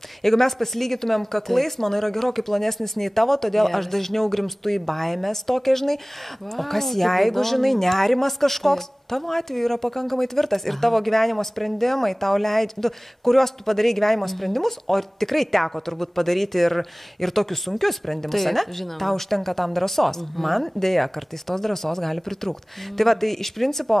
Jeigu mes pasilygytumėm kaklais, Taip. mano yra gerokai plonesnis nei tavo, todėl Geras. aš dažniau grimstu į baimės tokia, žinai. Wow, o kas jeigu, žinai, nerimas kažkoks, Taip tavo atveju yra pakankamai tvirtas ir Aha. tavo gyvenimo sprendimai tau leidžia, tu, kuriuos tu padarai gyvenimo mhm. sprendimus, o tikrai teko turbūt padaryti ir, ir tokius sunkius sprendimus, Taip, ne? Žinoma. Tau užtenka tam drąsos. Mhm. Man dėja, kartais tos drąsos gali pritrūkti. Mhm. Tai va, tai iš principo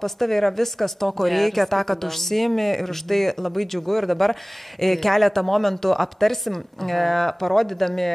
pas tavai yra viskas to, ko Geras, reikia, tą, ką tu užsimi ir už tai mhm. labai džiugu ir dabar e, Taip. keletą momentų aptarsim, e, parodydami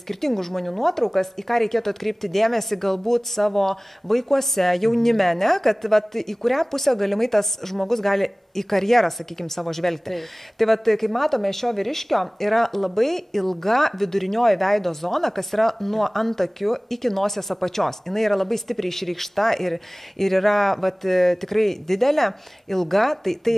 skirtingų žmonių nuotraukas, į ką reikėtų atkreipti dėmesį galbūt savo vaikuose, jaunime, ne, kad vat, į kurią pusę galimai tas žmogus gali į karjerą, sakykime, savo žvelgti. Taip. Tai vad, kaip matome, šio vyriškio yra labai ilga vidurinioji veido zona, kas yra nuo antakių iki nosies apačios. Jis yra labai stipriai išreikšta ir, ir yra vat, tikrai didelė, ilga, tai, tai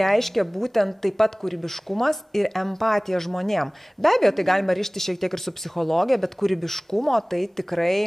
reiškia būtent taip pat kūrybiškumas ir empatija žmonėm. Be abejo, tai galima ryšti šiek tiek ir su psichologija, bet kūrybiškumo tai tikrai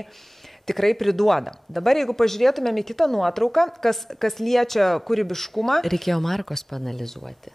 tikrai priduoda. Dabar jeigu pažiūrėtumėm į kitą nuotrauką, kas, kas liečia kūrybiškumą. Reikėjo Markos panalizuoti.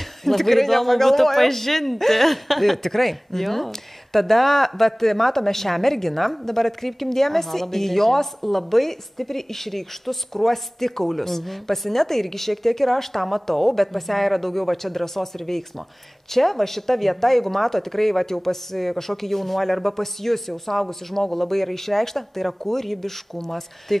Labai įdomu būtų pažinti. tikrai. Mhm. Tada, bet matome šią merginą, dabar atkreipkim dėmesį, Aha, į jos labai stipriai išreikštus kruostikaulius. Mhm. Pasineta irgi šiek tiek ir aš tą matau, bet pas ją mhm. yra daugiau va čia drąsos ir veiksmo. Čia va šita vieta, jeigu mato tikrai va jau pas kažkokį jaunuolį arba pas jūs jau suaugusi žmogų labai yra išreikšta, tai yra kūrybiškumas. Tai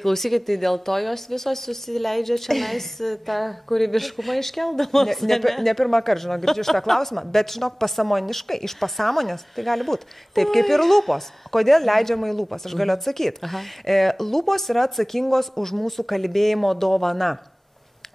klausykit, tai dėl to jos visos susileidžia čia mes tą kūrybiškumą iškeldamos. Ne, ne, ne pirmą kartą, žinok, girdžiu šitą klausimą, bet žinok, pasamoniškai, iš pasąmonės tai gali būti būt. Taip kaip ir lūpos. Kodėl leidžiama į lūpas? Aš galiu atsakyti. E, lūpos yra atsakingos už mūsų kalbėjimo dovana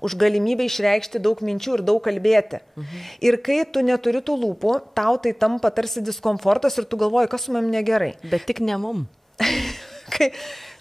už galimybę išreikšti daug minčių ir daug kalbėti. Mhm. Ir kai tu neturi tų lūpų, tau tai tampa tarsi diskomfortas ir tu galvoji, kas su manim negerai. Bet tik ne mum. kai,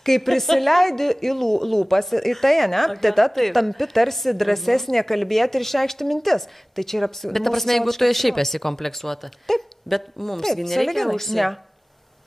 kai prisileidi į lūpas, į tai, ne, okay, tai tada tampi tarsi drąsesnė kalbėti ir išreikšti mintis. Tai čia yra apsiauginti. Bet ta prasme, jeigu tu šiaip esi kompleksuota. Taip. Bet mums Taip, nereikia užsienio. Ne.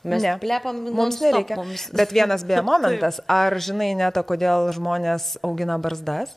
Mes ne. plepam, mums nereikia. Mums. Bet vienas beje momentas, ar žinai net, kodėl žmonės augina barzdas?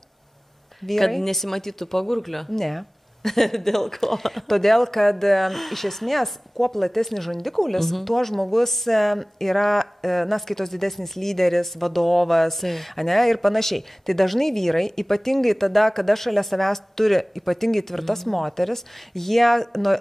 Vyrai? Kad nesimatytų pagurklio. Ne. Dėl ko? Todėl, kad e, iš esmės, kuo platesnis žandikaulis, mhm. tuo žmogus e, yra, e, na, skaitos didesnis lyderis, vadovas, tai. ne, ir panašiai. Tai dažnai vyrai, ypatingai tada, kada šalia savęs turi ypatingai tvirtas mhm. moteris, jie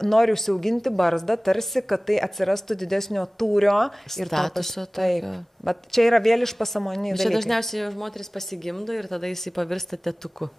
nori užsiauginti barzdą, tarsi, kad tai atsirastų didesnio tūrio ir statuso. Taip. Bet čia yra vėl iš pasamonį. Čia dažniausiai moteris pasigimdo ir tada jisai pavirsta tetuku.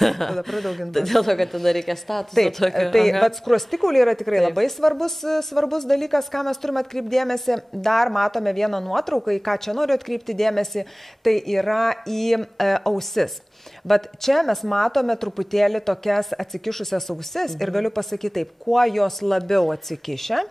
Tada pradauginti. Dėl to, kad tada reikia statusą. Taip, tokio. tai bet skruostikuliai yra tikrai Taip. labai svarbus, svarbus dalykas, ką mes turime atkreipti dėmesį. Dar matome vieną nuotrauką, į ką čia noriu atkreipti dėmesį, tai yra į e, ausis. Bet čia mes matome truputėlį tokias atsikišusias ausis mhm. ir galiu pasakyti taip, kuo jos labiau atsikišę,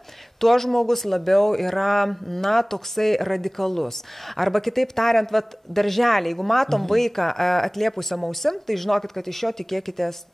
tuo žmogus labiau yra, na, toksai radikalus. Arba kitaip tariant, vat, darželį, jeigu matom mhm. vaiką atliepusiam ausim, tai žinokit, kad iš jo tikėkitės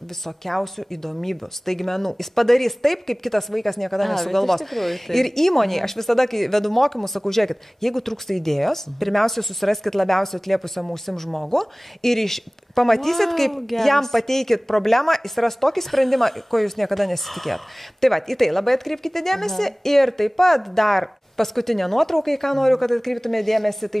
visokiausių įdomybių, staigmenų. Jis padarys taip, kaip kitas vaikas niekada A, nesugalvos. Tikrųjų, taip. ir įmoniai, aš visada, kai vedu mokymus, sakau, žiūrėkit, jeigu trūksta idėjos, mhm. pirmiausia, susiraskit labiausiai atliepusiam mūsim žmogų ir iš, pamatysit, wow, kaip geras. jam pateikit problemą, jis ras tokį sprendimą, ko jūs niekada nesitikėt. Tai va, į tai labai atkreipkite dėmesį Aha. ir taip pat dar Paskutinė nuotrauka, į ką noriu, kad atkreiptume dėmesį, tai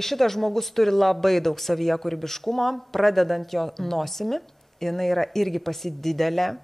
šitas žmogus turi labai daug savyje kūrybiškumo, pradedant jo nosimi, jinai yra irgi pasididelė.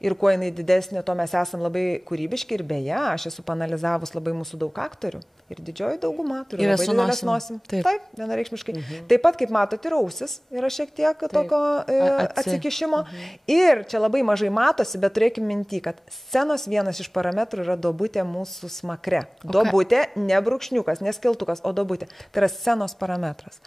Ir kuo jinai didesnė, to mes esame labai kūrybiški ir beje, aš esu panalizavus labai mūsų daug aktorių. Ir didžioji dauguma turi yra labai didelės nosim. Taip, Taip vienareikšmiškai. Mhm. Taip pat, kaip matote, ir ausis yra šiek tiek Taip. tokio e, atsikišimo. Mhm. Ir čia labai mažai matosi, bet turėkime minti, kad scenos vienas iš parametrų yra dobutė mūsų smakre. Okay. Dobutė, ne brūkšniukas, neskeltukas, o dobutė. Tai yra scenos parametras.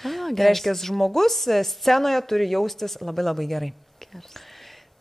A, tai reiškia, žmogus scenoje turi jaustis labai labai gerai. Geras.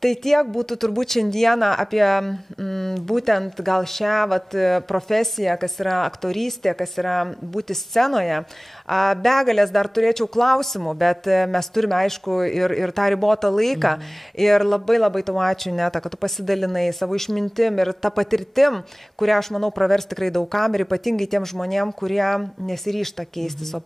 Tai tiek būtų turbūt šiandieną apie m, mm, būtent gal šią vat, profesiją, kas yra aktorystė, kas yra būti scenoje. Begalės dar turėčiau klausimų, bet e, mes turime aišku ir, ir tą ribotą laiką. Mm. Ir labai labai tau ačiū, Neta, kad tu pasidalinai savo išmintim ir tą patirtim, kurią aš manau pravers tikrai daugam ir ypatingai tiem žmonėm, kurie nesiryšta keisti mm. savo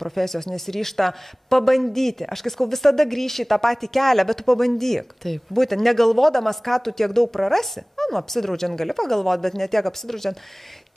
profesijos, nesiryšta pabandyti. Aš kai sakau, visada grįši į tą patį kelią, bet tu pabandyk. Taip. Būtent negalvodamas, ką tu tiek daug prarasi. Nu, apsidraudžiant gali pagalvoti, bet ne tiek apsidraudžiant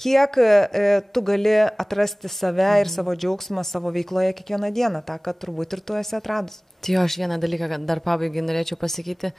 kiek e, tu gali atrasti save ir mhm. savo džiaugsmą savo veikloje kiekvieną dieną, tą, kad turbūt ir tu esi atradus. Tai jo, aš vieną dalyką dar pabaigai norėčiau pasakyti,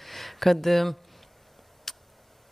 kad e,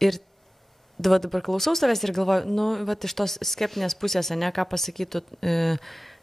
ir dabar, dabar klausau savęs ir galvoju, nu, va, iš tos skeptinės pusės, ne ką pasakytų e,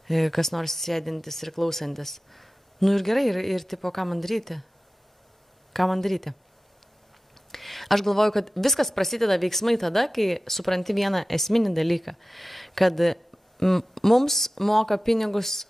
e, kas nors sėdintis ir klausantis. Nu ir gerai, ir, ir tipo, ką man daryti? Ką man daryti? Aš galvoju, kad viskas prasideda veiksmai tada, kai supranti vieną esminį dalyką, kad mums moka pinigus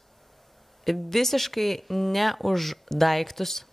visiškai ne už daiktus,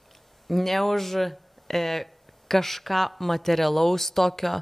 ne už e, kažką materialaus tokio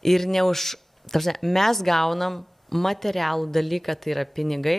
ir ne už, tarsi, mes gaunam materialų dalyką, tai yra pinigai,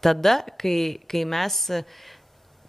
tada, kai, kai mes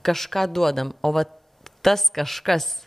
kažką duodam, o va tas kažkas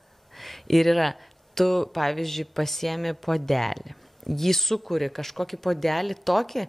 ir yra, tu, pavyzdžiui, pasiemi podelį jį sukuri, kažkokį podelį tokį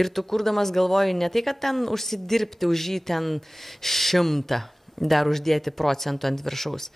ir tu kurdamas galvoji ne tai, kad ten užsidirbti už jį ten šimtą, dar uždėti procentų ant viršaus,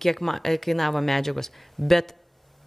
kiek kainavo medžiagos, bet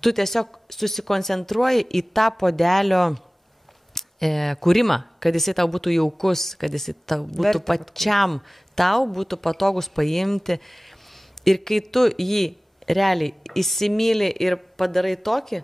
tu tiesiog susikoncentruoji į tą podelio e, kūrimą, kad jisai tau būtų jaukus, kad jisai tau būtų Verta, pačiam, tau būtų patogus paimti. Ir kai tu jį realiai įsimylį ir padarai tokį,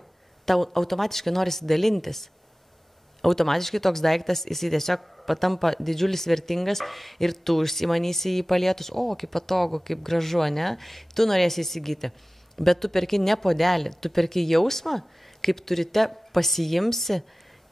tau automatiškai norisi dalintis. Automatiškai toks daiktas, jisai tiesiog patampa didžiulis vertingas ir tu užsimanysi jį palietus, o kaip patogu, kaip gražu, ne, tu norėsi įsigyti. Bet tu perki ne podelį, tu perki jausmą, kaip turite pasiimsi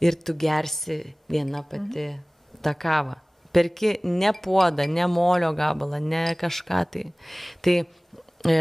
ir tu gersi viena pati mhm. tą kavą. Perki ne puodą, ne molio gabalą, ne kažką tai. Tai e,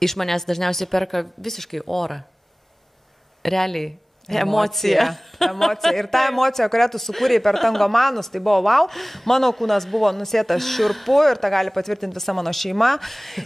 iš manęs dažniausiai perka visiškai orą realiai Emocija. Emocija. Ir ta emocija, kurią tu sukūrėjai per tangomanus, tai buvo wow. Mano kūnas buvo nusėtas šiurpu ir tą gali patvirtinti visa mano šeima.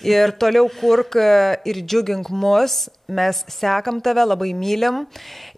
Ir toliau kurk ir džiugink mus. Mes sekam tave, labai mylim.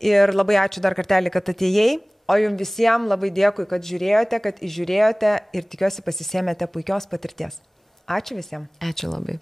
Ir labai ačiū dar kartelį, kad atėjai. O jums visiems labai dėkui, kad žiūrėjote, kad išžiūrėjote ir tikiuosi pasisėmėte puikios patirties. Ačiū visiems. Ačiū labai.